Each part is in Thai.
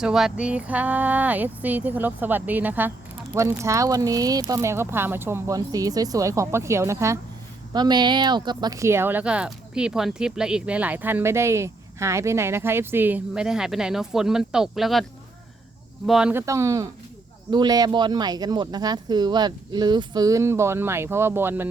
สวัสดีค่ะ FC ที่เคารพสวัสดีนะคะ วันเช้าวันนี้ป้าแมวก็พามาชมบอลสีสวยๆของป้าเขียวนะคะป้าแมวกับป้าเขียวแล้วก็พี่พรทิพย์และอีกหลายๆท่านไม่ได้หายไปไหนนะคะ FC ไม่ได้หายไปไหนเนาะฝนมันตกแล้วก็บอลก็ต้องดูแลบอลใหม่กันหมดนะคะ คือว่ารื้อฟื้นบอลใหม่ เพราะว่าบอลมัน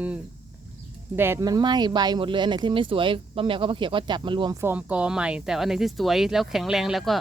แดดมันไหม้ใบหมดเลยอันไหนที่ไม่สวยป้าแมวกับป้าเขียวก็จับมารวมฟอร์มกอใหม่ แต่อันไหนที่สวยแล้วแข็งแรงแล้วก็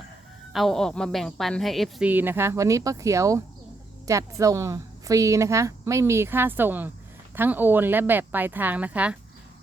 เอาออกมาแบ่งปันให้ FC นะคะ วันนี้ป้าเขียวจัดส่งฟรีนะคะ ไม่มีค่าส่งทั้งโอนและแบบปลายทางนะคะ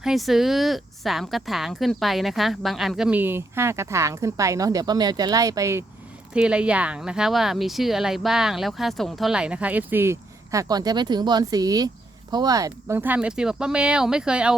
ให้ซื้อ 3 กระถางขึ้นไปนะคะ บางอันก็มี 5 กระถางขึ้นไปเนาะเดี๋ยวป้าแมวจะไล่ไปทีละอย่างนะคะ ว่ามีชื่ออะไรบ้างแล้วค่าส่งเท่าไหร่นะคะ FC ค่ะก่อนจะไปถึงบอลสี เพราะว่าบางท่านเอฟซีบอกป้าแมวไม่เคยเอา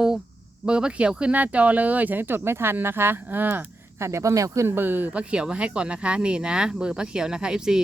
เบอร์ป้าเขียวขึ้นหน้าจอเลย ฉันจดไม่ทันนะคะอ่า ค่ะเดี๋ยวป้าแมวขึ้นเบอร์ป้าเขียวมาให้ก่อนนะคะ นี่นะ เบอร์ป้าเขียวนะคะเอฟซี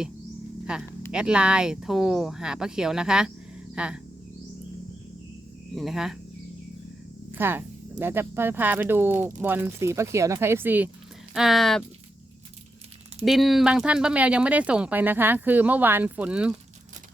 ค่ะแอดไลน์โทรหาป้าเขียวนะคะค่ะนี่นะคะ ค่ะเดี๋ยวจะพาไปดูบอลสีป้าเขียวนะคะเอฟซีอ่าดินบางท่านป้าแมวยังไม่ได้ส่งไปนะคะ คือเมื่อวานฝน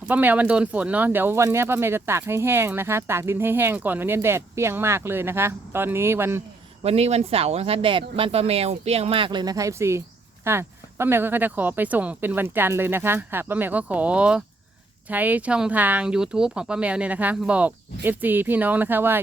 ป้าแมวมันโดนฝนเนาะเดี๋ยววันนี้ป้าแมวจะตากให้แห้งนะคะ ตากดินให้แห้งก่อนวันนี้แดดเปรี้ยงมากเลยนะคะ ตอนนี้วัน วันนี้วันเสาร์นะคะ แดดบ้านป้าแมวเปรี้ยงมากเลยนะคะ FC ค่ะป้าแมวก็จะขอไปส่งเป็นวันจันทร์เลยนะคะค่ะป้าแมวก็ขอใช้ช่องทาง YouTube ของป้าแมวเนี่ยนะคะ บอก FC พี่น้องนะคะว่า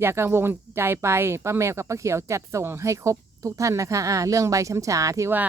อย่ากังวลใจไปป้าแมวกับป้าเขียวจัดส่งให้ครบทุกท่านนะคะอ่าเรื่องใบช้ำฉาที่ว่า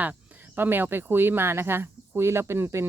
ป้าแมวไปคุยมานะคะ คุยแล้วเป็นเป็น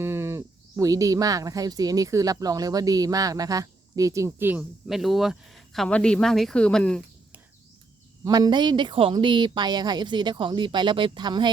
ปุ๋ยดีมากนะคะ FC อันนี้คือรับรองเลยว่าดีมากนะคะ ดีจริง ๆ ไม่รู้ว่าคำว่าดีมากนี่คือมัน มันได้ได้ของดีไปอะค่ะ FC ได้ของดีไปแล้วไปทำให้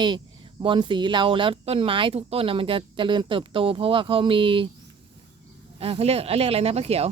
บอลสีเราแล้วต้นไม้ทุกต้นอะมันจะเจริญเติบโต เพราะว่าเขามีอ่าเขาเรียกเรียกอะไรนะป้าเขียว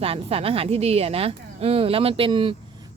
สารสารอาหารที่ดีอะนะเออแล้วมันเป็น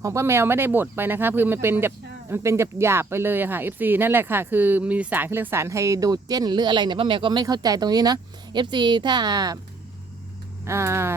ของป้าแมวไม่ได้บดไปนะคะ คือมันเป็นแบบมันเป็นหยาบหยาบไปเลยอะค่ะ FC นั่นแหละค่ะ คือมีสารเขาเรียกสารไฮโดรเจนหรืออะไรเนี่ยป้าแมวก็ไม่เข้าใจตรงนี้นะ FC ถ้าอ่า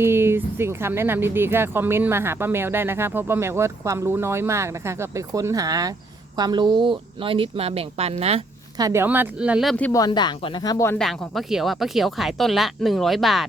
ดีสิ่งคำแนะนำดีๆก็คอมเมนต์มาหาป้าแมวได้นะคะ เพราะป้าแมวก็ความรู้น้อยมากนะคะ ก็ไปค้นหาความรู้น้อยนิดมาแบ่งปันนะ ค่ะ เดี๋ยวมาเริ่มที่บอลด่างก่อนนะคะบอลด่างของป้าเขียวอะป้าเขียวขายต้นละหนึ่งร้อยบาท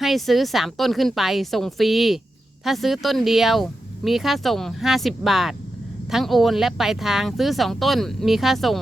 ให้ซื้อสามต้นขึ้นไป ส่งฟรี ถ้าซื้อต้นเดียว มีค่าส่งห้าสิบบาท ทั้งโอนและปลายทางซื้อสองต้น มีค่าส่ง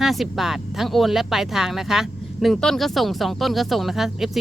ห้าสิบบาท ทั้งโอนและปลายทางนะคะหนึ่งต้นก็ส่งสองต้นก็ส่งนะคะ FC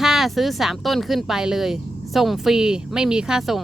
ถ้าซื้อสามต้นขึ้นไปเลย ส่งฟรีไม่มีค่าส่ง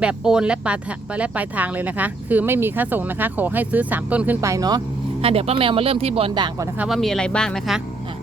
แบบโอนและปลายและปลายทางเลยนะคะ คือไม่มีค่าส่งนะคะ ขอให้ซื้อสามต้นขึ้นไปเนาะอะเดี๋ยวป้าแมวมาเริ่มที่บอลด่างก่อนนะคะ ว่ามีอะไรบ้างนะคะอะ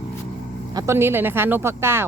เอาต้นนี้เลยนะคะนพเก้า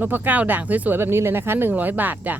นพเก้าด่างสวยๆแบบนี้เลยนะคะหนึ่งร้อยบาทจ้ะ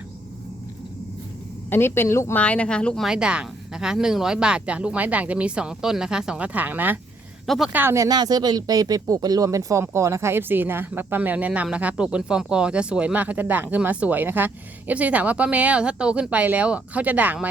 อันนี้เป็นลูกไม้นะคะ ลูกไม้ด่างนะคะหนึ่งร้อยบาทจ้ะลูกไม้ด่างจะมีสองต้นนะคะสองกระถางนะ นพเก้าเนี่ยน่าซื้อไปไปไปปลูกเป็นรวมเป็นฟอร์มกอนะคะ FC นะป้าแมวแนะนำนะคะ ปลูกเป็นฟอร์มกอจะสวยมากเขาจะด่างขึ้นมาสวยนะคะ FC ถามว่าป้าแมวถ้าโตขึ้นไปแล้วเขาจะด่างไหม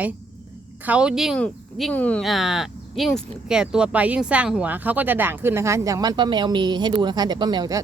เขายิ่งยิ่งอ่ายิ่งแก่ตัวไปยิ่งสร้างหัวเขาก็จะด่างขึ้นนะคะ อย่างบ้านป้าแมวมีให้ดูนะคะเดี๋ยวป้าแมวจะ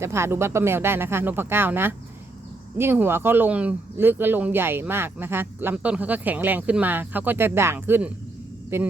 จะพาดูบ้านป้าแมวได้นะคะนพเก้านะยิ่งหัวเขาลงลึกและลงใหญ่มากนะคะลำต้นเขาก็แข็งแรงขึ้นมาเขาก็จะด่างขึ้น เป็น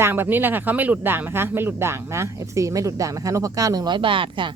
ด่างแบบนี้แหละค่ะเขาไม่หลุดด่างนะคะ ไม่หลุดด่างนะ FC ไม่หลุดด่างนะคะนพเก้าหนึ่งร้อยบาทค่ะ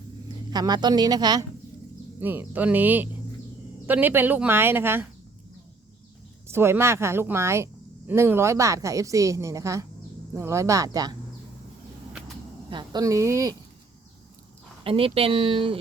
ค่ะมาต้นนี้นะคะ นี่ต้นนี้ ต้นนี้เป็นลูกไม้นะคะ สวยมากค่ะ ลูกไม้หนึ่งร้อยบาทค่ะ FC นี่นะคะหนึ่งร้อยบาทจ้ะค่ะ ต้นนี้ อันนี้เป็น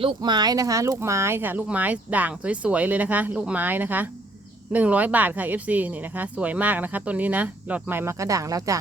ลูกไม้นะคะ ลูกไม้ค่ะ ลูกไม้ด่างสวยๆเลยนะคะ ลูกไม้นะคะหนึ่งร้อยบาทค่ะ FC นี่นะคะ สวยมากนะคะต้นนี้นะหลอดใหม่มากระด่างแล้วจ้ะ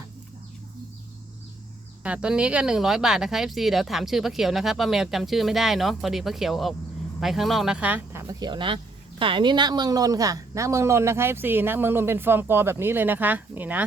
ค่ะต้นนี้ก็หนึ่งร้อยบาทนะคะ FC เดี๋ยวถามชื่อป้าเขียวนะคะป้าแมวจำชื่อไม่ได้เนาะพอดีป้าเขียวออกไปข้างนอกนะคะ ถามป้าเขียวนะ ค่ะอันนี้ณเมืองนนท์ค่ะณเมืองนนท์นะคะ FC ณเมืองนนท์เป็นฟอร์มกอแบบนี้เลยนะคะ นี่นะ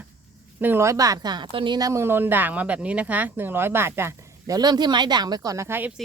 หนึ่งร้อยบาทค่ะต้นนี้ณเมืองนนท์ด่างมาแบบนี้นะคะหนึ่งร้อยบาทจ้ะเดี๋ยวเริ่มที่ไม้ด่างไปก่อนนะคะ FC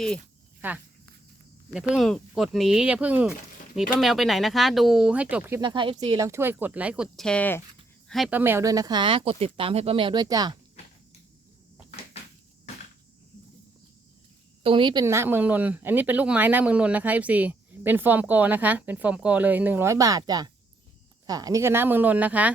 ค่ะอย่าเพิ่งกดหนีอย่าเพิ่งหนีป้าแมวไปไหนนะคะ ดูให้จบคลิปนะคะ FC แล้วช่วยกดไลค์กดแชร์ ให้ป้าแมวด้วยนะคะ กดติดตามให้ป้าแมวด้วยจ้ะ ตรงนี้เป็นณเมืองนนท์อันนี้เป็นลูกไม้ณเมืองนนท์นะคะ FC เป็นฟอร์มกอนะคะ เป็นฟอร์มกอเลยหนึ่งร้อยบาทจ้ะค่ะ อันนี้ก็ณเมืองนนท์นะคะ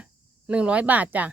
หนึ่งร้อยบาทจ้ะ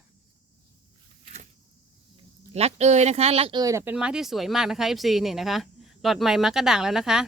รักเอยนะคะรักเอยเนี่ยเป็นไม้ที่สวยมากนะคะ FC นี่นะคะ หลอดใหม่มากระด่างแล้วนะคะ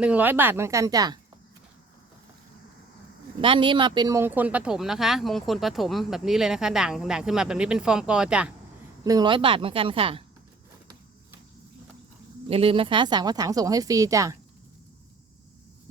หนึ่งร้อยบาทเหมือนกันจ้ะด้านนี้มาเป็นมงคลปฐมนะคะ มงคลปฐมแบบนี้เลยนะคะ ด่างด่างขึ้นมาแบบนี้เป็นฟอร์มกอจ้ะหนึ่งร้อยบาทเหมือนกันค่ะ อย่าลืมนะคะ สั่งกระถางส่งให้ฟรีจ้ะ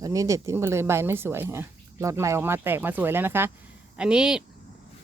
วันนี้เด็ดทิ้งไปเลยใบไม่สวยนะหลอดใหม่ออกมาแตกมาสวยแล้วนะคะ อันนี้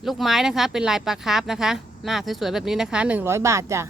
ลูกไม้นะคะ เป็นลายปลาคาร์ฟนะคะ หน้าสวยๆแบบนี้นะคะหนึ่งร้อยบาทจ้ะ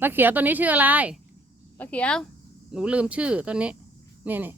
ปลาเขียวตัวนี้ชื่ออะไรปลาเขียว หนูลืมชื่อตัวนี้ นี่นี่เนี่ย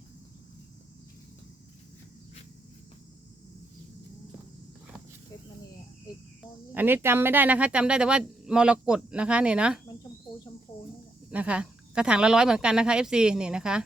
อันนี้จำไม่ได้นะคะจำได้แต่ว่า มรกตนะคะนี่นะมันชมพูชมพูนี่แหละนะคะ กระถางละร้อยเหมือนกันนะคะ FC นี่นะคะ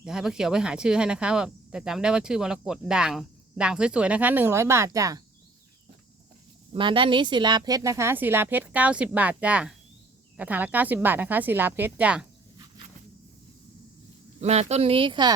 เดี๋ยวให้ป้าเขียวไปหาชื่อให้นะคะว่าแต่จำได้ว่าชื่อมรกตด่าง ด่างสวยๆนะคะหนึ่งร้อยบาทจ้ะมาด้านนี้ศิลาเพชรนะคะศิลาเพชรเก้าสิบบาทจ้ะกระถางละเก้าสิบาทนะคะศิลาเพชรจ้ะมาต้นนี้ค่ะ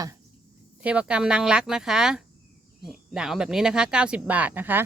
เทวกรรมนางรักนะคะนี่ด่างเอาแบบนี้นะคะเก้าสิบบาทนะคะ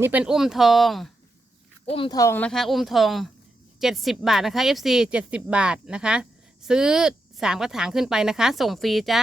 นี่เป็นอุ้มทอง อุ้มทองนะคะ อุ้มทองเจ็ดสิบบาทนะคะ FC เจ็ดสิบบาทนะคะ ซื้อสามกระถางขึ้นไปนะคะ ส่งฟรีจ้า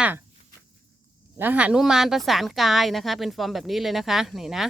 แล้วหนุมานประสานกายนะคะ เป็นฟอร์มแบบนี้เลยนะคะ นี่นะ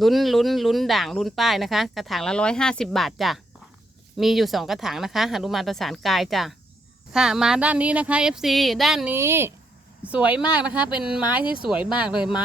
ลุ้นลุ้นลุ้นด่างลุ้นป้ายนะคะ กระถางละร้อยห้าสิบบาทจ้ะมีอยู่สองกระถางนะคะหนุมานประสานกายจ้ะค่ะมาด้านนี้นะคะ FC ด้านนี้สวยมากนะคะ เป็นไม้ที่สวยมากเลยไม้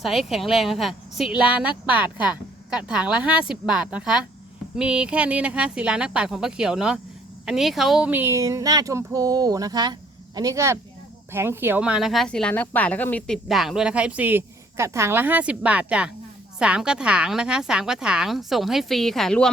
ไซส์แข็งแรงนะคะศิลานักปาดค่ะ กระถางละห้าสิบบาทนะคะ มีแค่นี้นะคะศิลานักปาดของป้าเขียวเนาะอันนี้เขามีหน้าชมพูนะคะ อันนี้ก็แผงเขียวมานะคะศิลานักปาดแล้วก็มีติดด่างด้วยนะคะ FC กระถางละห้าสิบบาทจ้ะสามกระถางนะคะสามกระถางส่งให้ฟรีค่ะ รวม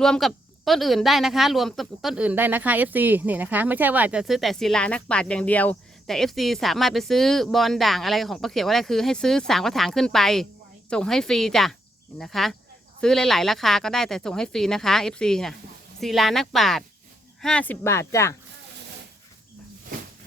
รวมกับต้นอื่นได้นะคะ รวมต้นต้นอื่นได้นะคะ FC นี่นะคะ ไม่ใช่ว่าจะซื้อแต่ศิลานักปาดอย่างเดียว แต่ FC สามารถไปซื้อบอลด่างอะไรของป้าเขียวก็ได้คือให้ซื้อสามกระถางขึ้นไป ส่งให้ฟรีจ้ะนะคะ ซื้อหลาย ๆ ราคาก็ได้แต่ส่งให้ฟรีนะคะ FC นะศิลานักปาดห้าสิบบาทจ้ะ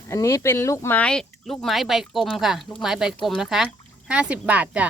อันนี้เป็นลูกไม้ลูกไม้ใบกลมค่ะ ลูกไม้ใบกลมนะคะห้าสิบบาทจ้ะ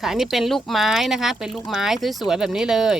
ค่ะอันนี้เป็นลูกไม้นะคะ เป็นลูกไม้สวยๆแบบนี้เลย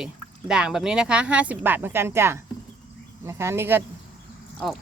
ด่างแบบนี้นะคะห้าสิบบาทเหมือนกันจ้ะนะคะ นี่ก็ออก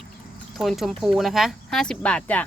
โทนชมพูนะคะห้าสิบบาทจ้ะ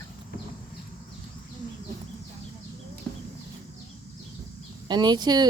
อันนี้ชื่อ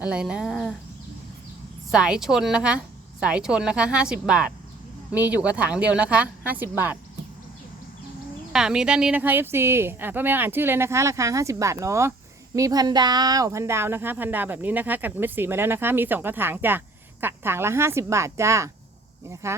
อะไรนะ สายชนนะคะ สายชนนะคะห้าสิบบาท มีอยู่กระถางเดียวนะคะห้าสิบบาทอ่ามีด้านนี้นะคะ FC อ่าป้าแมวอ่านชื่อเลยนะคะ ราคาห้าสิบาทเนาะมีพันดาวพันดาวนะคะ พันดาวแบบนี้นะคะ กัดเม็ดสีมาแล้วนะคะ มีสองกระถางจ้ะกระถางละห้าสิบาทจ้านี่นะคะ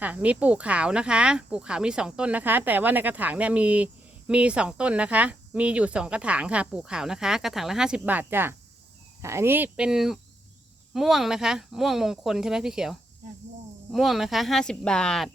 ค่ะมีปลูกขาวนะคะปลูกขาวมีสองต้นนะคะ แต่ว่าในกระถางเนี่ยมีมีสองต้นนะคะ มีอยู่สองกระถางค่ะปลูกขาวนะคะ กระถางละห้าสิบาทจ้ะค่ะอันนี้เป็นม่วงนะคะ ม่วงมงคลใช่ไหมพี่เขียวอะม่วงม่วงนะคะห้าสิบบาท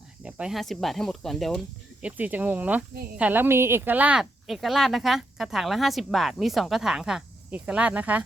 อะเดี๋ยวไปห้าสิบาทให้หมดก่อนเดี๋ยวเอฟซีจะงงเนาะนี่ค่ะแล้วมีเอกราชเอกราชนะคะ กระถางละห้าสิบาท มีสองกระถางค่ะ เอกราชนะคะ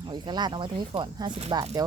เอาเอกราชเอาไว้ตรงนี้ก่อนห้าสิบาท เดี๋ยว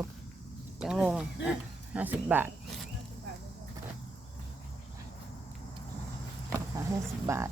จะงงห้าสิบบาทห้าสิบบาท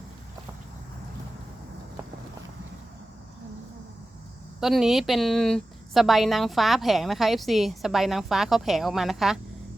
ต้นนี้เป็นสบายนางฟ้าแผงนะคะ FC สบายนางฟ้าเขาแผงออกมานะคะ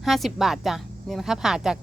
ห้าสิบบาทจ้ะนี่นะคะผ่าจาก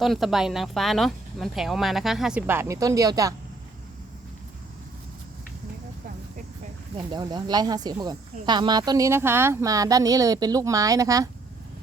ต้นสบายนางฟ้าเนาะมันแผงออกมานะคะห้าสิบาทมีต้นเดียวจ้ะ นี่ก็สามสิบแปด เดี๋ยวเดี๋ยวเดี๋ยวไล่ห้าสิบก่อนค่ะมาต้นนี้นะคะ มาด้านนี้เลยเป็นลูกไม้นะคะ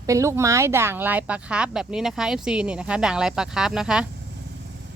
เป็นลูกไม้ด่างลายปลาคาร์ฟแบบนี้นะคะ FC นี่นะคะ ด่างลายปลาคาร์ฟนะคะ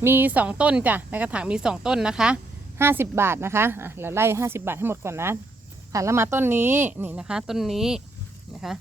มีสองต้นจ้ะในกระถางมีสองต้นนะคะห้าสิบบาทนะคะอะเราไล่ห้าสิบาทให้หมดก่อนนะค่ะแล้วมาต้นนี้นี่นะคะ ต้นนี้นะคะ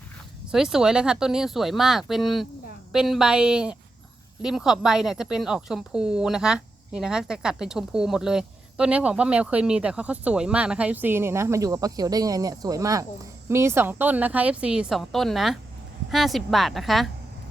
สวยๆเลยค่ะ ต้นนี้สวยมากเป็นด่างเป็นใบริมขอบใบเนี่ยจะเป็นออกชมพูนะคะ นี่นะคะจะกัดเป็นชมพูหมดเลย ต้นนี้ของป้าแมวเคยมีแต่เขาเขาสวยมากนะคะ FC เนี่ยนะมาอยู่กับป้าเขียวได้ยังไงเนี่ยสวยมาก มีสองต้นนะคะ FC สองต้นนะห้าสิบบาทนะคะ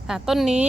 ค่ะต้นนี้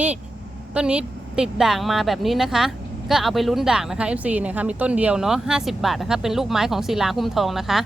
ต้นนี้ติดด่างมาแบบนี้นะคะ ก็เอาไปลุ้นด่างนะคะ FC เนี่ยค่ะมีต้นเดียวเนาะห้าสิบบาทนะคะ เป็นลูกไม้ของศิลาหุ้มทองนะคะ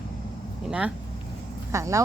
นี่นะค่ะแล้ว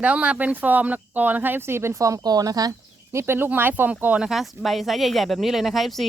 แล้วมาเป็นฟอร์มกอนะคะ FC เป็นฟอร์มกอนะคะ นี่เป็นลูกไม้ฟอร์มกอนะคะ ใบไซส์ใหญ่ ๆ แบบนี้เลยนะคะ FC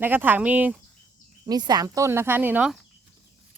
ในกระถางมี มีสามต้นนะคะนี่เนาะ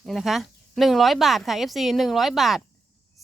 นี่นะคะหนึ่งร้อยบาทค่ะ FC หนึ่งร้อยบาท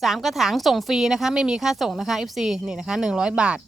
สามกระถางส่งฟรีนะคะ ไม่มีค่าส่งนะคะ FC นี่นะคะหนึ่งร้อยบาท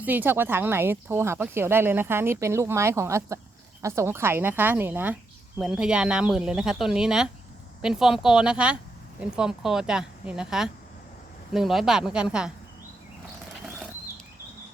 FC ชอบกระถางไหนโทรหาป้าเขียวได้เลยนะคะ นี่เป็นลูกไม้ของอสอสงไข่นะคะนี่นะ เหมือนพญานาหมื่นเลยนะคะต้นนี้นะ เป็นฟอร์มกอนะคะ เป็นฟอร์มคอจ้ะนี่นะคะหนึ่งร้อยบาทเหมือนกันค่ะ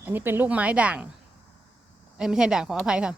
อันนี้เป็นลูกไม้ด่างเอ้ไม่ใช่ด่างขออภัยค่ะ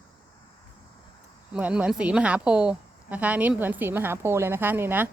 เหมือนเหมือนสีมหาโพธิ์นะคะอันนี้เหมือนสีมหาโพธิ์เลยนะคะนี่นะ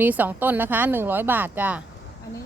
มีสองต้นนะคะหนึ่งร้อยบาทจ้ะอันนี้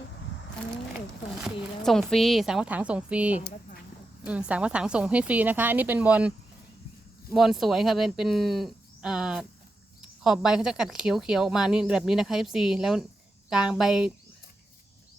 อันนี้ส่งฟรีแล้วส่งฟรีสังกระถางส่งฟรีสองกระถางค่ะอืมสังกระถางส่งให้ฟรีนะคะ อันนี้เป็นบอลบอลสวยค่ะเป็นเป็นอ่าขอบใบเขาจะกัดเขียวเขียวๆออกมานี่แบบนี้นะคะ FC แล้วกลางใบ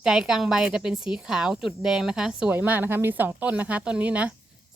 ใจกลางใบจะเป็นสีขาวจุดแดงนะคะ สวยมากนะคะ มีสองต้นนะคะ ต้นนี้นะ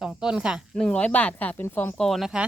สองต้นค่ะหนึ่งร้อยบาทค่ะ เป็นฟอร์มโกนะคะ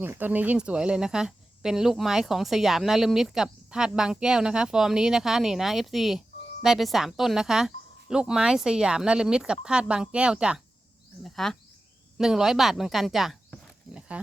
นี่ต้นนี้ยิ่งสวยเลยนะคะ เป็นลูกไม้ของสยามนาลมิตกับธาตุบางแก้วนะคะ ฟอร์มนี้นะคะนี่นะ FC ได้ไปสามต้นนะคะ ลูกไม้สยามนาลมิตกับธาตุบางแก้วจ้ะนะคะหนึ่งร้อยบาทเหมือนกันจ้ะนี่นะคะ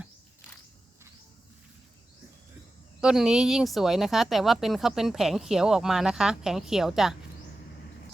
ต้นนี้ยิ่งสวยนะคะ แต่ว่าเป็นเขาเป็นแผงเขียวออกมานะคะ แผงเขียวจ้ะ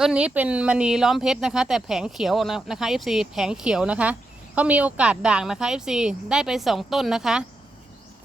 ต้นนี้เป็นมณีล้อมเพชรนะคะ แต่แผงเขียวนะนะคะ FC แผงเขียวนะคะเขามีโอกาสด่างนะคะ FC ได้ไปสองต้นนะคะ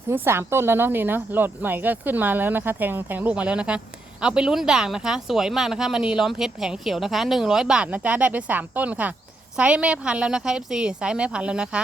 ถึงสามต้นแล้วเนาะนี่เนาะหลอดใหม่ก็ขึ้นมาแล้วนะคะ แทงแทงลูกมาแล้วนะคะ เอาไปลุ้นด่างนะคะ สวยมากนะคะมณีล้อมเพชรแผงเขียวนะคะหนึ่งร้อยบาทนะจ๊ะได้ไปสามต้นค่ะไซส์แม่พันธุ์แล้วนะคะ FC ไซส์แม่พันธุ์แล้วนะคะ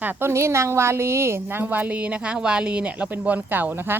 ค่ะต้นนี้นางวาลีนางวาลีนะคะ วาลีเนี่ยเราเป็นบอลเก่านะคะ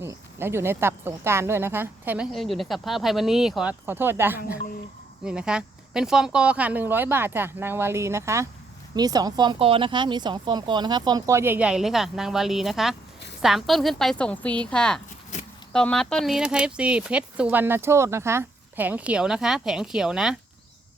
นี่แล้วอยู่ในตับสงกรารด้วยนะคะ ใช่ไหมเอออยู่ในกับพระอภัยมณีขอขอโทษจ้ะทางวลีนี่นะคะ เป็นฟอร์มกอค่ะหนึ่งร้อยบาทจ้ะนางวาลีนะคะ มีสองฟอร์มกอนะคะ มีสองฟอร์มกอนะคะ ฟอร์มกอใหญ่ ๆ เลยค่ะ นางวาลีนะคะสามต้นขึ้นไปส่งฟรีค่ะ ต่อมาต้นนี้นะคะ FC เพชรสุวรรณโชตนะคะ แผงเขียวนะคะ แผงเขียวนะ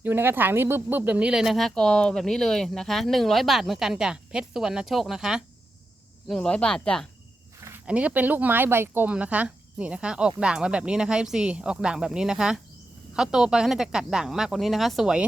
อยู่ในกระถางนี้บึบบึบแบบนี้เลยนะคะ กอแบบนี้เลยนะคะหนึ่งร้อยบาทเหมือนกันจ้ะ เพชรสุวรรณโชคนะคะหนึ่งร้อยบาทจ้ะ อันนี้ก็เป็นลูกไม้ใบกลมนะคะ นี่นะคะ ออกด่างมาแบบนี้นะคะ FC ออกด่างแบบนี้นะคะ เขาโตไปเขาน่าจะกัดด่างมากกว่านี้นะคะ สวย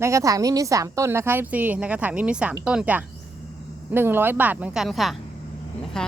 ในกระถางนี้มีสามต้นนะคะ FC ในกระถางนี้มีสามต้นจ้ะหนึ่งร้อยบาทเหมือนกันค่ะนะคะ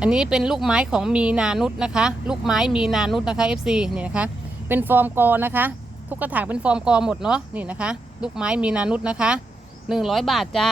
อันนี้เป็นลูกไม้ของมีนานุษนะคะ ลูกไม้มีนานุษนะคะ FC นี่นะคะ เป็นฟอร์มกอนะคะ ทุกกระถางเป็นฟอร์มกอหมดเนาะนี่นะคะ ลูกไม้มีนานุษนะคะหนึ่งร้อยบาทจ้า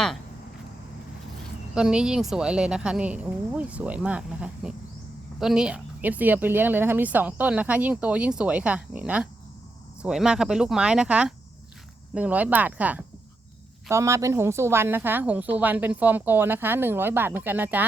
ต้นนี้ยิ่งสวยเลยนะคะ นี่โอ้ยสวยมากนะคะ นี่ต้นนี้เอฟซีเอาไปเลี้ยงเลยนะคะ มีสองต้นนะคะ ยิ่งโตยิ่งสวยค่ะ นี่นะ วยมากค่ะเป็นลูกไม้นะคะหนึ่งร้อยบาทค่ะ ต่อมาเป็นหงสุวรรณนะคะ หงสุวรรณเป็นฟอร์มโกนะคะหนึ่งร้อยบาทเหมือนกันนะจ๊ะ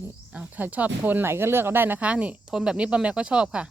นี่เอาถ้าชอบโทนไหนก็เลือกเอาได้นะคะนี่โทนแบบนี้ป้าแมวก็ชอบค่ะ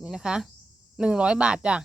นี่นะคะหนึ่งร้อยบาทจ้ะ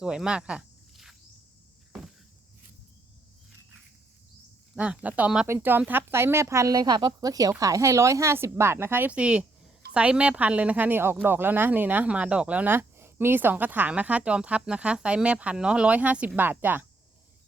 สวยมากค่ะนะแล้วต่อมาเป็นจอมทัพไซส์แม่พันธุ์เลยค่ะป้าป้าเขียวขายให้ร้อยห้าสิบาทนะคะ FC ไซส์แม่พันธุ์เลยนะคะ นี่ออกดอกแล้วนะนี่นะมาดอกแล้วนะ มีสองกระถางนะคะ จอมทัพนะคะ ไซส์แม่พันธุ์เนาะร้อยห้าสิบาทจ้ะ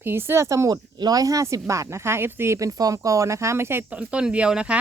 ผีเสื้อสมุทรร้อยห้าสิบาทนะคะ FC เป็นฟอร์มกอนะคะ ไม่ใช่ต้นต้นเดียวนะคะ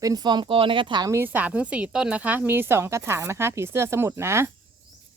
เป็นฟอร์มกอในกระถางมีสามถึงสี่ต้นนะคะ มีสองกระถางนะคะ ผีเสื้อสมุทรนะ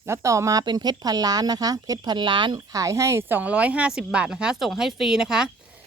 แล้วต่อมาเป็นเพชรพันล้านนะคะ เพชรพันล้านขายให้สองร้อยห้าสิบาทนะคะ ส่งให้ฟรีนะคะ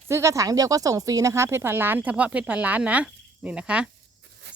ซื้อกระถางเดียวก็ส่งฟรีนะคะ เพชรพันล้านเฉพาะเพชรพันล้านนะ นี่นะคะ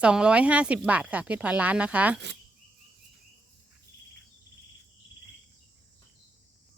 สองร้อยห้าสิบบาทค่ะ เพชรพันล้านนะคะ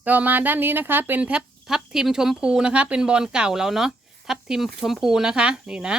ต่อมาด้านนี้นะคะ เป็นแท็บทับทิมชมพูนะคะ เป็นบอลเก่าเราเนาะทับทิมชมพูนะคะ นี่นะ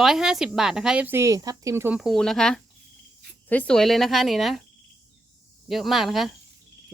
ร้อยห้าสิบบาทนะคะ FC ทับทิมชมพูนะคะสวยๆเลยนะคะนี่นะ เยอะมากนะคะ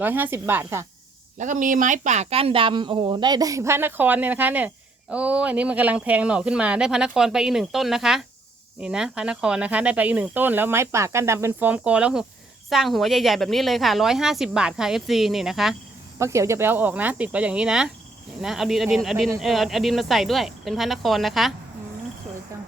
ร้อยห้าสิบบาทค่ะ แล้วก็มีไม้ป่าก้านดำโอ้โหได้ได้พระนครเนี่ยนะคะ เนี่ยโอ้อันนี้มันกำลังแทงหน่อขึ้นมาได้พระนครไปอีกหนึ่งต้นนะคะ นี่นะพระนครนะคะ ได้ไปอีกหนึ่งต้น แล้วไม้ป่าก้านดำเป็นฟอร์มกอแล้วหัวสร้างหัวใหญ่ ๆ แบบนี้เลยค่ะร้อยห้าสิบาทค่ะ FC นี่นะคะ ป้าเขียวจะไปเอาออกนะ ติดไปอย่างนี้นะนี่นะเอาดินเอาดินเอาดินเออเอาเอาดินมาใส่ด้วย เป็นพระนครนะคะอืมสวยจัง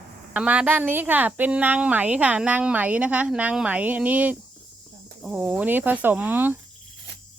มาด้านนี้ค่ะ เป็นนางไหมค่ะ นางไหมนะคะ นางไหมอันนี้โอ้โหนี่ผสม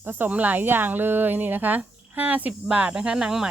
ผสมหลายอย่างเลยนี่นะคะห้าสิบบาทนะคะ นางไหม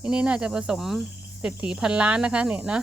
อันนี่น่าจะผสมเศรษฐีพันล้านนะคะนี่นะ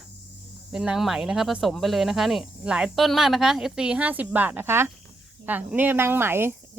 เป็นนางไหมนะคะ ผสมไปเลยนะคะนี่หลายต้นมากนะคะ FC ห้าสิบบาทนะคะนค่ะนี่นางไหม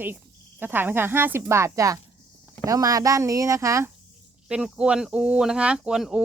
อีกกระถางนะคะห้าสิบบาทจ้ะ แล้วมาด้านนี้นะคะ เป็นกวนอูนะคะ กวนอู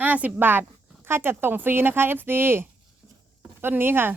ห้าสิบบาท ค่าจัดส่งฟรีนะคะ FC ต้นนี้ค่ะ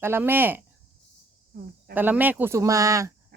แต่ละแม่อืมแต่ละแม่กุสุมา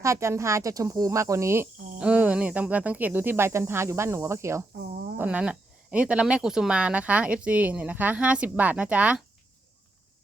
ถ้าจันทาจะชมพูมากกว่านี้อ๋อเออนี่ต้องสังเกตดูที่ใบจันทาอยู่บ้านหนูอะป้าเขียวอ๋อต้นนั้นอะ อันนี้แต่ละแม่กุสุมานะคะ FC เนี่ยนะคะห้าสิบบาทนะจ๊ะ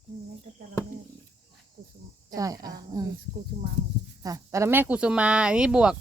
อืมนั่นก็แต่ละแม่กุสุมใช่จันทราอืมกุสุมาเหมือนกันค่ะแต่ละแม่กุสุมาอันนี้บวก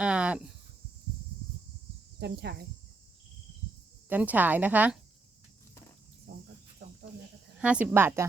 อ่า จันฉายจันฉายนะคะสองก็สองต้นนะกระถางห้าสิบบาทจ้ะ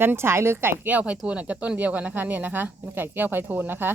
จันฉายหรือไก่แก้วไพฑูรย์อาจจะต้นเดียวกันนะคะ เนี่ยนะคะ เป็นไก่แก้วไพฑูรย์นะคะ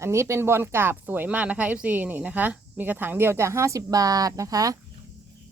อันนี้เป็นบอลกราบสวยมากนะคะ FC นี่นะคะ มีกระถางเดียวจ้ะห้าสิบบาทนะคะ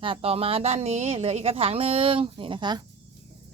ค่ะ ต่อมาด้านนี้เหลืออีกกระถางหนึ่งนี่นะคะ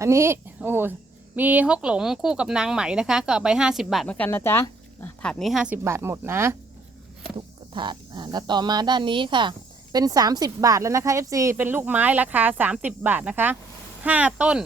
อันนี้ โอ้โห มีฮกหลงคู่กับนางไหมนะคะ ก็เอาไปห้าสิบาทเหมือนกันนะจ๊ะถาดนี้ห้าสิบาทหมดนะ ทุกถาดอ่าแล้วต่อมาด้านนี้ค่ะ เป็น 30 บาทแล้วนะคะ FC เป็นลูกไม้ราคา 30 บาทนะคะ 5 ต้น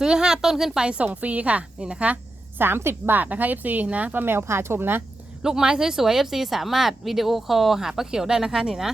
ซื้อ 5 ต้นขึ้นไปส่งฟรีค่ะนี่นะคะ 30 บาทนะคะ FC นะป้าแมวพาชมนะ ลูกไม้สวยๆ FC สามารถวิดีโอคอลหาป้าเขียวได้นะคะนี่นะ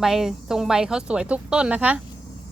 ใบทรงใบเขาสวยทุกต้นนะคะ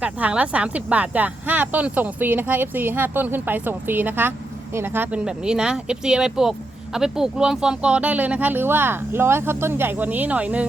กระถางละ 30 บาทจ้ะ5ต้นส่งฟรีนะคะ FC 5 ต้นขึ้นไปส่งฟรีนะคะ นี่นะคะ เป็นแบบนี้นะ FC เอาไปปลูก เอาไปปลูกรวมฟอร์มกอได้เลยนะคะ หรือว่ารอให้เขาต้นใหญ่กว่านี้หน่อยนึง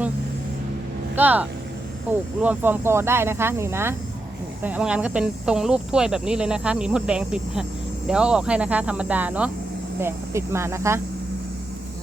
ก็ปลูกรวมฟอร์มกอได้นะคะ นี่นะบางอันก็เป็นทรงรูปถ้วยแบบนี้เลยนะคะ มีมดแดงติด เดี๋ยวอออกให้นะคะ ธรรมดาเนาะแดงติดมานะคะ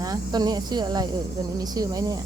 นะต้นนี้ชื่ออะไรเออต้นนี้มีชื่อไหมเนี่ย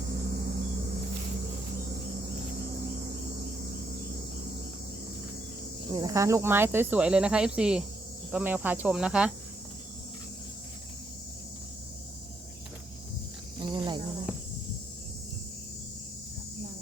นี่นะคะ ลูกไม้สวยๆเลยนะคะ FC ก็แมวพาชมนะคะ อันนี้อะไรไม่รู้นาลา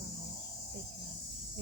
ยติดมา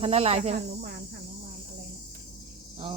พันนาลายใช่ไหมหนุมานหนุมานอะไรเนี่ยอ๋อ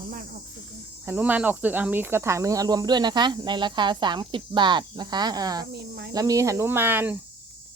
หนุมานออกสุดเลยหนุมานออกศึกอะมีกระถางหนึ่งเอารวมไปด้วยนะคะ ในราคาสามสิบบาทนะคะอ่าก็มีไม้แล้วมีหนุมาน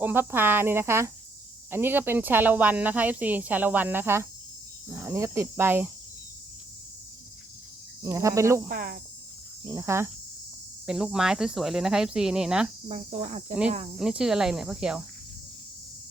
อมพับพานี่นะคะ อันนี้ก็เป็นชาละวันนะคะ FC ชาละวันนะคะอ่าอันนี้ก็ติดไป นี่นะคะเป็นลูกปาดนี่นะคะ เป็นลูกไม้สวยๆเลยนะคะ FC นี่นะบางตัวอาจจะอันนี้ด่างอันนี้ชื่ออะไรเนี่ยพ่อเขียว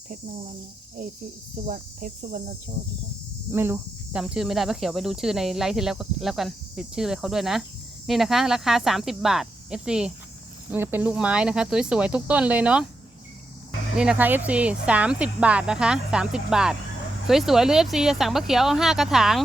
เพชรเมืองมันเอยสิสุวรรณเพชรสุวรรณโชติไม่รู้จำชื่อไม่ได้พ่อเขียวไปดูชื่อในไลฟ์ที่แล้วก็แล้วกันติดชื่อเลยเขาด้วยนะ นี่นะคะ ราคา 30 บาท FC นี่ก็เป็นลูกไม้นะคะ สวยๆทุกต้นเลยเนาะนี่นะคะ FC 30 บาทนะคะ 30 บาท สวยๆหรือ FC จะสั่งป้าเขียวเอาห้ากระถาง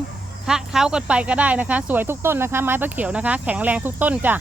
คะเขากันไปก็ได้นะคะ สวยทุกต้นนะคะ ไม้ป้าเขียวนะคะ แข็งแรงทุกต้นจ้ะ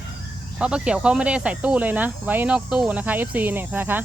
เพราะป้าเขียวเขาไม่ได้ใส่ตู้เลยนะ ไว้นอกตู้นะคะ FC เนี่ยนะคะ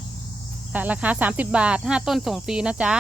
ค่ะราคา 30 บาท 5 ต้นส่งฟรีนะจ๊ะ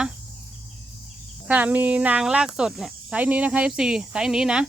ค่ะมีนางลากสดเนี่ยไซส์นี้นะคะ FC ไซส์นี้นะ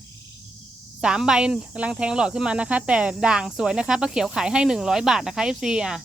สามใบกำลังแทงหลอดขึ้นมานะคะ แต่ด่างสวยนะคะป้าเขียวขายให้หนึ่งร้อยบาทนะคะ FC อะ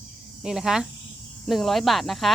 นี่นะคะหนึ่งร้อยบาทนะคะ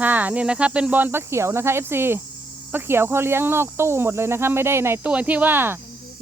ค่ะเนี่ยนะคะเป็นบอลป้าเขียวนะคะ FC ป้าเขียวเขาเลี้ยงนอกตู้หมดเลยนะคะ ไม่ได้ในตู้ที่ว่า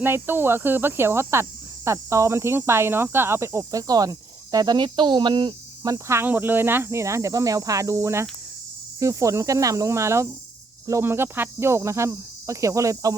ในตู้อะคือป้าเขียวเขาตัดตัดตอมันทิ้งไปเนาะก็เอาไปอบไว้ก่อน แต่ตอนนี้ตู้มันมันพังหมดเลยนะนี่นะเดี๋ยวป้าแมวพาดูนะคือฝนก็หน่ำลงมาแล้วลมมันก็พัดโยกนะคะป้าเขียวก็เลยเอา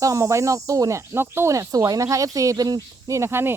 ต้องเอามาไว้นอกตู้เนี่ยนอกตู้เนี่ยสวยนะคะ FC เป็นนี่นะคะนี่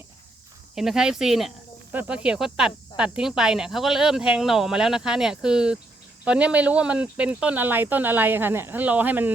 เห็นนะคะ FC เนี่ยป้าป้าเขียวเขาตัดตัดทิ้งไปเนี่ยเขาก็เริ่มแทงหน่อมาแล้วนะคะ เนี่ยคือ ตอนนี้ไม่รู้ว่ามันเป็นต้นอะไรต้นอะไรค่ะเนี่ยถ้ารอให้มัน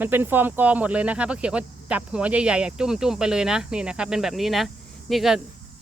มันเป็นฟอร์มกอหมดเลยนะคะป้าเขียวก็จับหัวใหญ่ๆจุ่มจุ่มๆไปเลยนะนี่นะคะเป็นแบบนี้นะ นี่ก็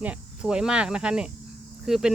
เนี่ยสวยมากนะคะเนี่ยคือเป็น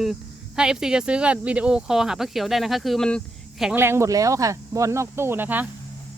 ถ้า FC จะซื้อก็วิดีโอคอลหาป้าเขียวได้นะคะ คือมันแข็งแรงหมดแล้วค่ะ บอลนอกตู้นะคะ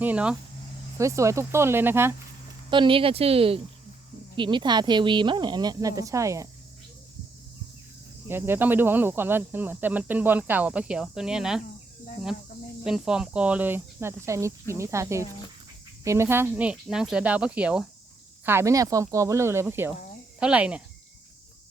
นี่เนาะสวยๆทุกต้นเลยนะคะ ต้นนี้ก็ชื่อกิมิทาเทวีมั้งเนี่ยอันเนี้ยน่าจะใช่อะเดี๋ยวเดี๋ยวต้องไปดูของหนูก่อนว่ามันเหมือนแต่มันเป็นบอลเก่าอะป้าเขียวตัวเนี้ยนะ งั้มานก็ไม่เป็นฟอร์มกอเลย น่าจะใช่นี่กิมิทาเทวีเห็นไหมคะ นี่นางเสือดาวป้าเขียว ขายไหมเนี่ย ฟอร์มกอเบลเลอร์เลยป้าเขียว เท่าไหร่เนี่ย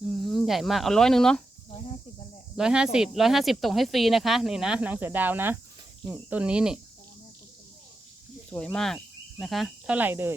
อืมใหญ่มาก เอาร้อยหนึ่งเนาะร้อยห้าสิบนั่นแหละร้อยห้าสิบร้อยห้าสิบส่งให้ฟรีนะคะ นี่นะนางเสือดาวนะนี่ต้นนี้นี่ สวยมากนะคะ เท่าไหร่เลย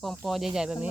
ฟอร์มกอใหญ่ๆแบบนี้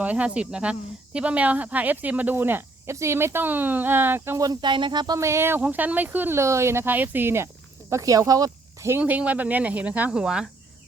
ร้อยห้าสิบ150นะคะ ที่ป้าแมวพาเอฟซีมาดูเนี่ย เอฟซีไม่ต้องอกังวลใจนะคะป้าแมวของฉันไม่ขึ้นเลยนะคะเอฟซีเนี่ยป้าเขียวเขาก็ทิ้งทิ้งไว้แบบนี้เนี่ยเห็นไหมคะหัว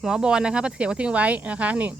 หัวบอลนะคะป้าเขียวทิ้งไว้นะคะนี่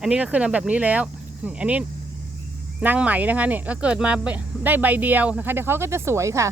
อันนี้ก็ขึ้นมาแบบนี้แล้วนี่อันนี้นางไหมนะคะเนี่ยก็เกิดมาได้ใบเดียวนะคะเดี๋ยวเขาก็จะสวยค่ะ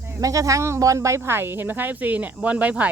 แรกแม้กระทั่งบอลใบไผ่เห็นไหมคะเอฟซีเนี่ยบอลใบไผ่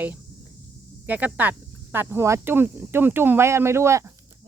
แกก็ตัดตัดหัวจุ่มจุ่มจุ่มไว้อันไม่รู้ว่า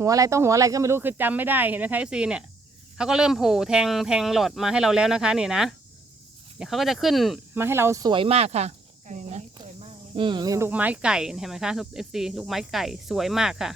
หัวอะไรต้องหัวอะไรก็ไม่รู้คือจำไม่ได้เห็นไหมคะเอฟซีเนี่ย เขาก็เริ่มโผล่แทงแทงหลอดมาให้เราแล้วนะคะเนี่ยนะเดี๋ยวเขาก็จะขึ้นมาให้เราสวยมากค่ะไก่ตัวนี้สวยมากเลยอืมนี่ลูกไม้ไก่เห็นไหมคะลูกเอฟซีลูกไม้ไก่สวยมากค่ะ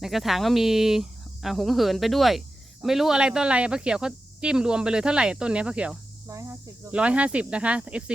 ในกระถางก็มีอ่าหงเหินไปด้วย ไม่รู้อะไรต้นอะไรป้าเขียวเขาจิ้มรวมไปเลยเท่าไหร่ต้นเนี้ยป้าเขียวร้อยห้าสิบร้อยห้าสิบนะคะ FC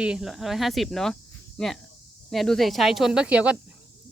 ร้อยห้าสิบเนาะเนี่ยเนี่ยดูสิชายชนป้าเขียวก็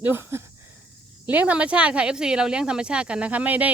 ดู เลี้ยงธรรมชาติค่ะ FC เราเลี้ยงธรรมชาติกันนะคะ ไม่ได้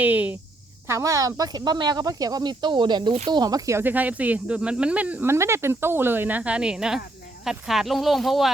ถามว่าป้าเขียวป้าแมวกับป้าเขียวก็มีตู้เดี๋ยวดูตู้ของป้าเขียวสิคะ FC ดูมันมันไม่มันไม่ได้เป็นตู้เลยนะคะนี่นะขาดแล้วขาดขาดโล่งๆเพราะว่า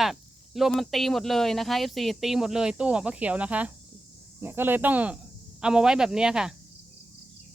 ลมมันตีหมดเลยนะคะ FC ตีหมดเลยตู้ของป้าเขียวนะคะเนี่ยก็เลยต้องเอามาไว้แบบเนี้ยค่ะ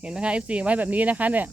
เห็นไหมคะ FC ไว้แบบนี้นะคะ เนี่ย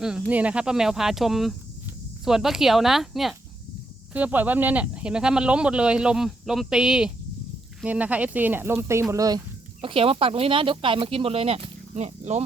อืมนี่นะคะป้าแมวพาชมสวนป้าเขียวนะ เนี่ยคือปล่อยไว้แบบเนี้ยเนี่ยเห็นไหมคะมันล้มหมดเลยลมลมตีเนี่ยนะคะ FC เนี่ยลมตีหมดเลยป้าเขียวมาปักตรงนี้นะเดี๋ยวไก่มากินหมดเลยเนี่ย เนี่ยล้ม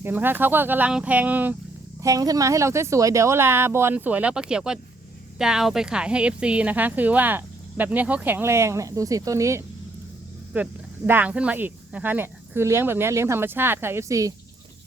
เห็นไหมคะเขาก็กำลังแทงแทงขึ้นมาให้เราสวยๆเดี๋ยวเวลาบอลสวยแล้วป้าเขียวก็จะเอาไปขายให้ FC นะคะ คือว่าแบบนี้เขาแข็งแรงเนี่ยดูสิตัวนี้ เกิดด่างขึ้นมาอีกนะคะ เนี่ยคือเลี้ยงแบบนี้เลี้ยงธรรมชาติค่ะ FC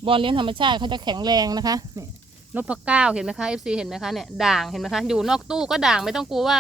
บอลเลี้ยงธรรมชาติเขาจะแข็งแรงนะคะเนี่ยนพเก้าเห็นไหมคะ FC เห็นไหมคะเนี่ยด่างเห็นไหมคะอยู่นอกตู้ก็ด่างไม่ต้องกลัวว่า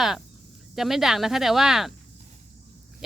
จะไม่ด่างนะคะ แต่ว่า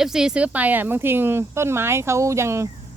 FC ซื้อไปอะบางทีต้นไม้เขายัง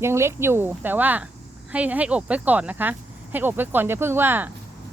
ยังเล็กอยู่ แต่ว่าให้ให้อบไว้ก่อนนะคะ ให้อบไว้ก่อนอย่าเพิ่งว่า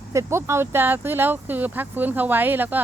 เสร็จปุ๊บเอาจะซื้อแล้วคือพักฟื้นเขาไว้แล้วก็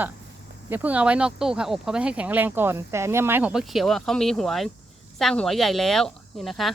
อย่าเพิ่งเอาไว้นอกตู้ค่ะ อบเขาไว้ให้แข็งแรงก่อน แต่เนี้ยไม้ของป้าเขียวอะเขามีหัวสร้างหัวใหญ่แล้วนี่นะคะ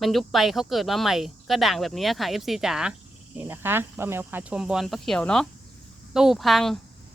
มันยุบไปเขาเกิดมาใหม่ ก็ด่างแบบนี้ค่ะ FC จ๋านี่นะคะป้าแมวพาชมบอลป้าเขียวเนาะตู้พัง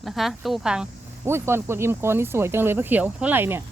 นะคะ ตู้พังอุ้ยกอนกวนอิมกรนี่สวยจังเลยป้าเขียวเท่าไหร่เนี่ย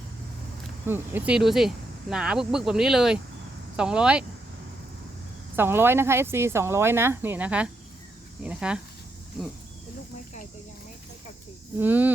อืม FC ดูสิหนาบึกๆแบบนี้เลย สองร้อยสองร้อยนะคะ FC สองร้อยนะนี่นะคะ นี่นะคะเป็นลูกไม้ไก่แต่ยังไม่ค่อยกัดสีอืม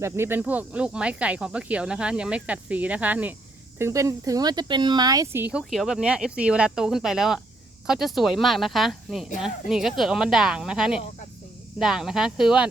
แบบนี้เป็นพวกลูกไม้ไก่ของป้าเขียวนะคะ ยังไม่กัดสีนะคะนี่ถึงเป็นถึงว่าจะเป็นไม้สีเขียวๆแบบเนี้ย FC เวลาโตขึ้นไปแล้วอะเขาจะสวยมากนะคะ นี่นะนี่ก็เกิดออกมาด่างนะคะเนี่ยรอกัดสีด่างนะคะ คือว่า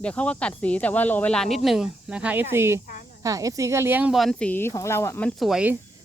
เดี๋ยวเขาก็กัดสีแต่ว่ารอเวลานิดนึงนะคะ FC ช้าหน่อยค่ะ FC ก็เลี้ยงบอลสีของเราอะมันสวย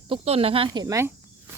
ทุกต้นนะคะ เห็นไหม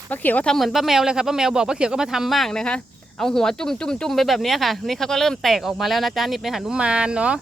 ป้าเขียวก็ทำเหมือนป้าแมวเลยค่ะป้าแมวบอกป้าเขียวก็มาทำบ้างนะคะ เอาหัวจุ่มจุ่มจุ่มไปแบบนี้ค่ะ นี่เขาก็เริ่มแตกออกมาแล้วนะจ๊ะนี่เป็นหนุมานเนาะ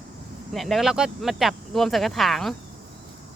เนี่ยแล้วเราก็มาจับรวมใส่กระถาง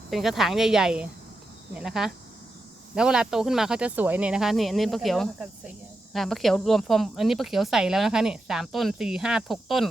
เป็นกระถางใหญ่ๆเนี่ยนะคะ แล้วเวลาโตขึ้นมาเขาจะสวยเนี่ยนะคะนี่อันนี้ป้าเขียวค่ะป้าเขียวรวมพรมอันนี้ป้าเขียวใส่แล้วนะคะนี่สามต้นสี่ห้าหกต้น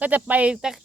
ก็จะไป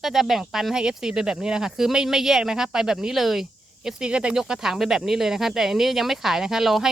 ก็จะแบ่งปันให้ FC ไปแบบนี้นะคะ คือไม่ไม่แยกนะคะ ไปแบบนี้เลย FC ก็จะยกกระถางไปแบบนี้เลยนะคะ แต่อันนี้ยังไม่ขายนะคะรอให้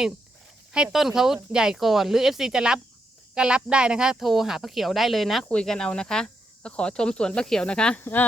ให้ต้นเขาใหญ่ก่อน หรือ FC จะรับก็รับได้นะคะ โทรหาป้าเขียวได้เลยนะ คุยกันเอานะคะ ก็ขอชมสวนป้าเขียวนะคะอ่า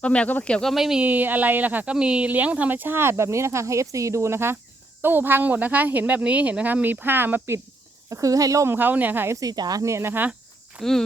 ป้าแมวกับป้าเขียวก็ไม่มีอะไรละค่ะ ก็มีเลี้ยงธรรมชาติแบบนี้นะคะ ให้ FC ดูนะคะ ตู้พังหมดนะคะ เห็นแบบนี้เห็นนะคะ มีผ้ามาปิดก็คือให้ล่มเขาเนี่ยค่ะ FC จ๋าเนี่ยนะคะ อืม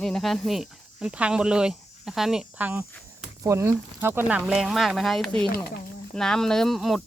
นี่นะคะ นี่มันพังหมดเลยนะคะ นี่พัง นเขาก็หนำแรงมากนะคะ FC เนี่ยสองวันน้ำเนิ้มหมด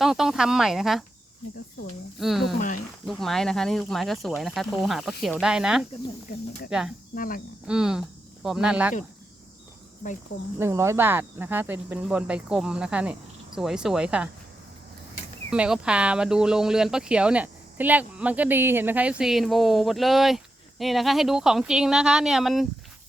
ต้องต้องทำใหม่นะคะนี่ก็สวยอืมลูกไม้ลูกไม้นะคะ นี่ลูกไม้ก็สวยนะคะ โทรหาป้าเขียวได้นะนี่ก็เหมือนกันนี่ก็จ้ะน่ารักอืมผมน่ารักจุดใบกลมหนึ่งร้อยบาทนะคะ เป็นเป็นบนใบกลมนะคะนี่สวยสวยค่ะ แม่ก็พามาดูโรงเรือนป้าเขียวเนี่ย ที่แรกมันก็ดีเห็นไหมคะเอฟซีโบหมดเลย นี่นะคะ ให้ดูของจริงนะคะ เนี่ยมัน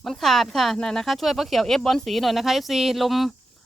มันขาดค่ะนะนะคะ ช่วยป้าเขียวเอฟบอลสีหน่อยนะคะเอฟซีลม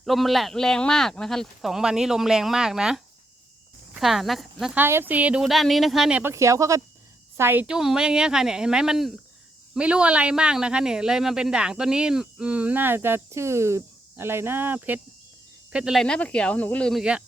ลมแรงมากนะคะสองวันนี้ลมแรงมากนะ ค่ะนะนะคะเอฟซีดูด้านนี้นะคะ เนี่ยป้าเขียวเขาก็ใส่จุ่มไว้อย่างเงี้ยค่ะเนี่ยเห็นไหมมันไม่รู้อะไรบ้างนะคะ เนี่ย เลยมันเป็นด่างตัวนี้อืมน่าจะชื่ออะไรนะเพชรเพชรอะไรนะป้าเขียวหนูก็ลืมอีกแล้ว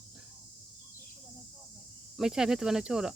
ไม่ใช่เพชรวรรณโชตหรอก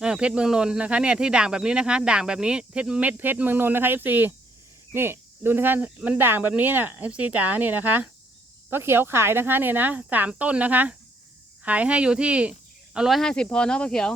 เออเพชรเมืองนนท์นะคะ เนี่ยที่ด่างแบบนี้นะคะ ด่างแบบนี้เพชรเม็ดเพชรเมืองนนท์นะคะเอฟซี นี่ดูนะคะมันด่างแบบนี้น่ะเอฟซีจ๋านี่นะคะป้าเขียวขายนะคะเนี่ยนะสามต้นนะคะ ขายให้อยู่ที่เอาร้อยห้าสิบพอเนาะป้าเขียว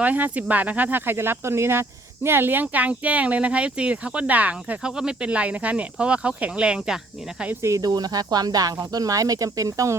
ร้อยห้าสิบาทนะคะ ถ้าใครจะรับต้นนี้นะเนี่ยเลี้ยงกลางแจ้งเลยนะคะ FC เขาก็ด่างค่เขาก็ไม่เป็นไรนะคะเนี่ยเพราะว่าเขาแข็งแรงจ้ะนี่นะคะ FC ดูนะคะ ความด่างของต้นไม้ไม่จำเป็นต้อง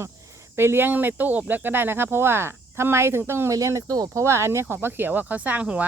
ไปเลี้ยงในตู้อบแล้วก็ได้นะคะ เพราะว่าทำไมถึงต้องไปเลี้ยงในตู้อบเพราะว่าอันนี้ของป้าเขียวว่าเขาสร้างหัว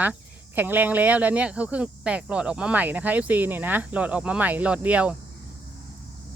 แข็งแรงแล้วแล้วเนี่ยเขาเพิ่งแตกหลอดออกมาใหม่นะคะ FC เนี่ยนะหลอดออกมาใหม่หลอดเดียว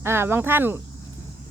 อ่าบางท่าน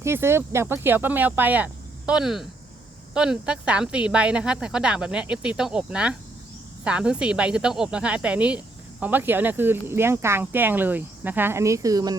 ที่ซื้ออย่างป้าเขียวป้าแมวไปอะ ต้นต้นสักสามสี่ใบนะคะ แต่เขาด่างแบบเนี้ย FC ต้องอบนะสามถึงสี่ใบคือต้องอบนะคะ แต่อันนี้ของป้าเขียวเนี่ยคือเลี้ยงกลางแจ้งเลยนะคะ อันนี้คือมัน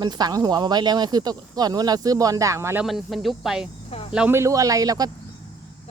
มันฝังหัวมาไว้แล้วไงคือต้องก่อนนู้นเราซื้อบอลด่างมาแล้วมันมันยุบไปค่ะเราไม่รู้อะไรเราก็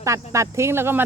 ตัดตัดทิ้งแล้วก็มา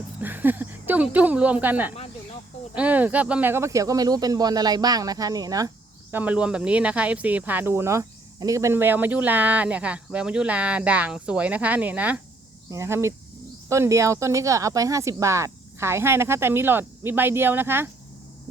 จุ่มจุ่มรวมกันอะ เออก็ป้าแมวก็ป้าเขียวก็ไม่รู้เป็นบอลอะไรบ้างนะคะนี่เนาะก็มารวมแบบนี้นะคะ FC พาดูเนาะอันนี้ก็เป็นแววมายุลาเนี่ยค่ะ แววมายุลาด่างสวยนะคะนี่นะนี่นะคะมีต้นเดียวต้นนี้ก็เอาไปห้าสิบบาทขายให้นะคะ แต่มีหลอดมีใบเดียวนะคะ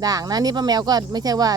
ด่างนะนี่ป้าแมวก็ไม่ใช่ว่า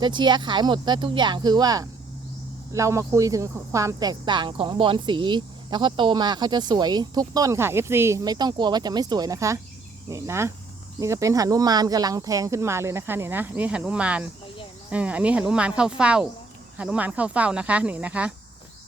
จะเชียร์ขายหมดแต่ทุกอย่างคือว่า เรามาคุยถึงความแตกต่างของบอลสี แล้วเขาโตมาเขาจะสวยทุกต้นค่ะ FC ไม่ต้องกลัวว่าจะไม่สวยนะคะนี่นะ นี่ก็เป็นหนุมานกำลังแทงขึ้นมาเลยนะคะนี่นะนี่หนุมานใบใหญ่มากเอออันนี้หนุมานเข้าเฝ้าหนุมานเข้าเฝ้านะคะนี่นะคะ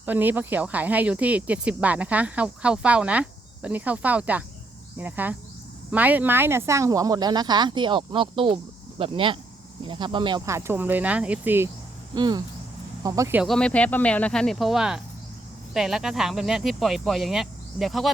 ต้นนี้ป้าเขียวขายให้อยู่ที่เจ็ดสิบาทนะคะเข้าเข้าเฝ้านะต้นนี้เข้าเฝ้าจ้ะนี่นะคะ ไม้ไม้เนี่ยสร้างหัวหมดแล้วนะคะ ที่ออกนอกตู้แบบเนี้ยนี่นะคะป้าแมวพาชมเลยนะ FC อืมของป้าเขียวก็ไม่แพ้ป้าแมวนะคะนี่เพราะว่าแต่ละกระถางแบบเนี้ยที่ปล่อยปล่อยอย่างเงี้ย เดี๋ยวเขาก็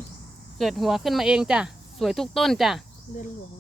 เกิดหัวขึ้นมาเองจ้ะสวยทุกต้นจ้ะเรือนหลวง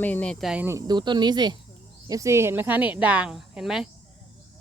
ไม่แน่ใจนี่ ดูต้นนี้สิ FC เห็นไหมคะนี่ด่างเห็นไหม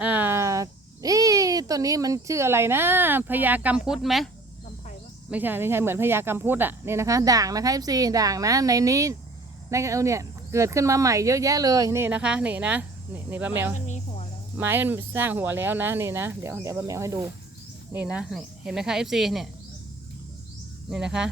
อ่าเอ๊ะต้นนี้มันชื่ออะไรนะพญากำพุดไหมลำไผ่ปะไม่ใช่ไม่ใช่เหมือนพญากำพุดอะนี่นะคะ ด่างนะคะ FC ด่างนะ ในนี้ในเอาเนี่ยเกิดขึ้นมาใหม่เยอะแยะเลยนี่นะคะนี่นะนี่นี่ป้าแมวมันมีหัวแล้วไม้มันสร้างหัวแล้วนะนี่นะเดี๋ยวเดี๋ยวป้าแมวให้ดูนี่นะนี่เห็นไหมคะ FC เนี่ยนี่นะคะ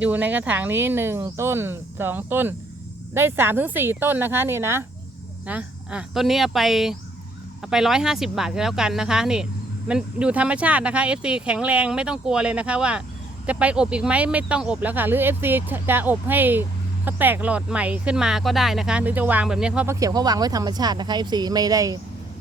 อยู่ในกระถางนี้หนึ่งต้นสองต้น ได้สามถึงสี่ต้นนะคะนี่นะนะอะต้นนี้เอาไปเอาไปร้อยห้าสิบบาทก็แล้วกันนะคะนี่มันอยู่ธรรมชาตินะคะ FC แข็งแรงไม่ต้องกลัวเลยนะคะว่าจะไปอบอีกไหมไม่ต้องอบแล้วค่ะ หรือ FC จะอบให้เขาแตกหลอดใหม่ขึ้นมาก็ได้นะคะ หรือจะวางแบบนี้เพราะพระเขียวเขาวางไว้ธรรมชาตินะคะ FC ไม่ได้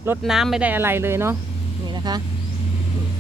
รดน้ำไม่ได้อะไรเลยเนาะนี่นะคะ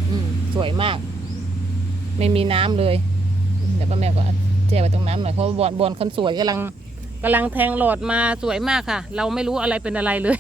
อืมสวยมาก ไม่มีน้ำเลยเดี๋ยวป้าแมวก็แช่ไว้ตรงน้ำหน่อยเพราะบอลบอลคนสวยกำลัง กำลังแทงหลอดมาสวยมากค่ะ เราไม่รู้อะไรเป็นอะไรเลย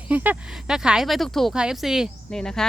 ก็ขายไปถูกๆค่ะ FC นี่นะคะ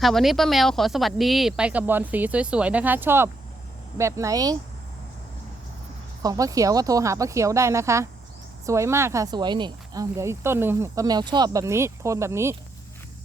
ค่ะวันนี้ป้าแมวขอสวัสดีไปกับบอลสีสวยๆนะคะ ชอบแบบไหน ของป้าเขียวก็โทรหาป้าเขียวได้นะคะ สวยมากค่ะสวยนี่อ้าวเดี๋ยวอีกต้นหนึ่งป้าแมวชอบแบบนี้โทนแบบนี้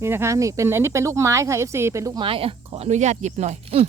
นี่นะคะ นี่เป็นอันนี้เป็นลูกไม้ค่ะ FC เป็นลูกไม้อะขออนุญาตหยิบหน่อยอืม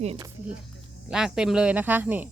นี่ลากเต็มเลยนะคะ นี่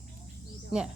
เนี่ย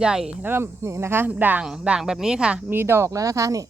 ใหญ่แล้วก็นี่นะคะ ด่างด่างแบบนี้ค่ะ มีดอกแล้วนะคะนี่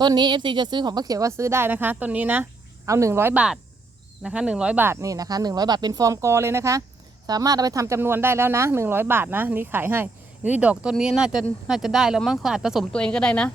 ต้นนี้ FC จะซื้อของป้าเขียวก็ซื้อได้นะคะ ต้นนี้นะ เอาหนึ่งร้อยบาทนะคะหนึ่งร้อยบาทนี่นะคะหนึ่งร้อยบาทเป็นฟอร์มกอเลยนะคะ สามารถเอาไปทำจำนวนได้แล้วนะหนึ่งร้อยบาทนะนี่ขายให้นี่ดอกต้นนี้น่าจะน่าจะได้แล้วมั้งเขาอาจผสมตัวเองก็ได้นะ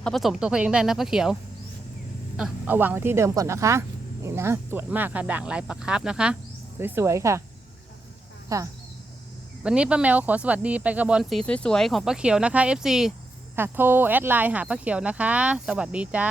เขาผสมตัวเขาเองได้นะป้าเขียวอะเอาวางไว้ที่เดิมก่อนนะคะนี่นะสวยมากค่ะด่างลายปักคาบนะคะ สวยๆค่ะ ค่ะ วันนี้ป้าแมวขอสวัสดีไปกระบอลสีสวยๆของป้าเขียวนะคะ FC ค่ะ โทรแอดไลน์หาป้าเขียวนะคะ สวัสดีจ้า